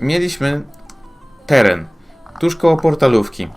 mieliśmy teren tuż koło portalówki.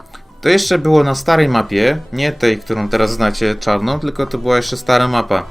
To jeszcze było na starej mapie, nie tej, którą teraz znacie, czarną, tylko to była jeszcze stara mapa,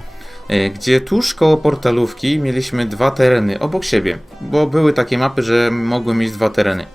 e, gdzie tuż koło portalówki mieliśmy dwa tereny obok siebie, bo były takie mapy, że mogły mieć dwa tereny.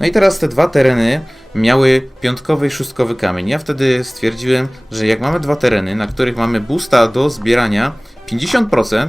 No i teraz te dwa tereny miały piątkowy i szóstkowy kamień. Ja wtedy stwierdziłem, że jak mamy dwa tereny, na których mamy boosta do zbierania 50%,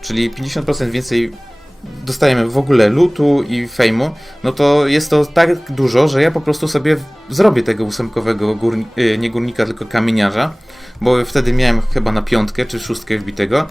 czyli 50% więcej dostajemy w ogóle lootu i fejmu, no to jest to tak dużo, że ja po prostu sobie zrobię tego ósemkowego górni- y, nie górnika, tylko kamieniarza, bo wtedy miałem chyba na piątkę czy szóstkę wbitego.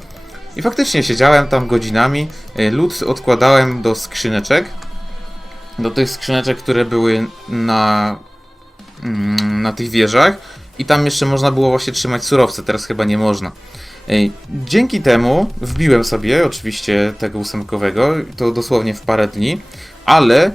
I faktycznie siedziałem tam godzinami, y, lód odkładałem do skrzyneczek, do tych skrzyneczek, które były na, mm, na tych wieżach i tam jeszcze można było właśnie trzymać surowce, teraz chyba nie można. Dzięki temu wbiłem sobie oczywiście tego ósemkowego, to dosłownie w parę dni, ale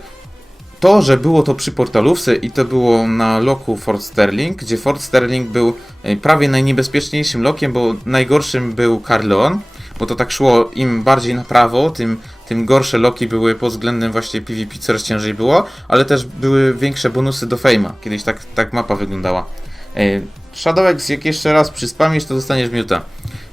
to, że było to przy portalówce i to było na loku Fort Sterling, gdzie Fort Sterling był prawie najniebezpieczniejszym lokiem, bo najgorszym był Carleon, bo to tak szło im bardziej na prawo, tym, tym gorsze loki były pod względem właśnie PvP coraz ciężej było, ale też były większe bonusy do Fame'a. Kiedyś tak, tak mapa wyglądała. E, Shadowek, jak jeszcze raz przyspamisz, to dostaniesz miuta.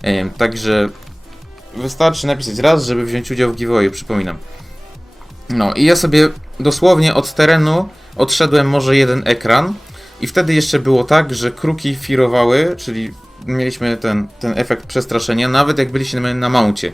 E, Także wystarczy napisać raz, żeby wziąć udział w giveawayu, przypominam. No i ja sobie dosłownie od terenu odszedłem może jeden ekran i wtedy jeszcze było tak, że kruki firowały, czyli mieliśmy ten, ten efekt przestraszenia, nawet jak byliśmy na mouncie.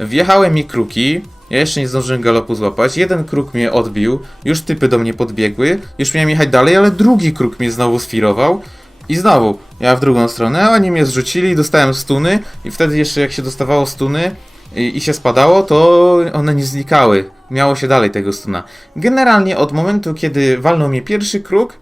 Wjechały mi kruki, ja jeszcze nie zdążyłem galopu złapać, jeden kruk mnie odbił, już typy do mnie podbiegły, już miałem jechać dalej, ale drugi kruk mnie znowu sfirował i znowu, ja w drugą stronę, a oni mnie zrzucili, dostałem stuny i wtedy jeszcze jak się dostawało stuny i, i się spadało, to one nie znikały. Miało się dalej tego stuna. Generalnie od momentu, kiedy walnął mnie pierwszy kruk,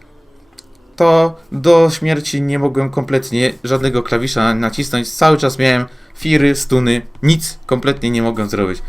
to do śmierci nie mogłem kompletnie żadnego klawisza nacisnąć. Cały czas miałem firy, stuny, nic kompletnie nie mogłem zrobić.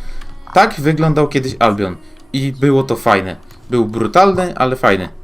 Tak wyglądał kiedyś Albion i było to fajne. Był brutalny, ale fajny.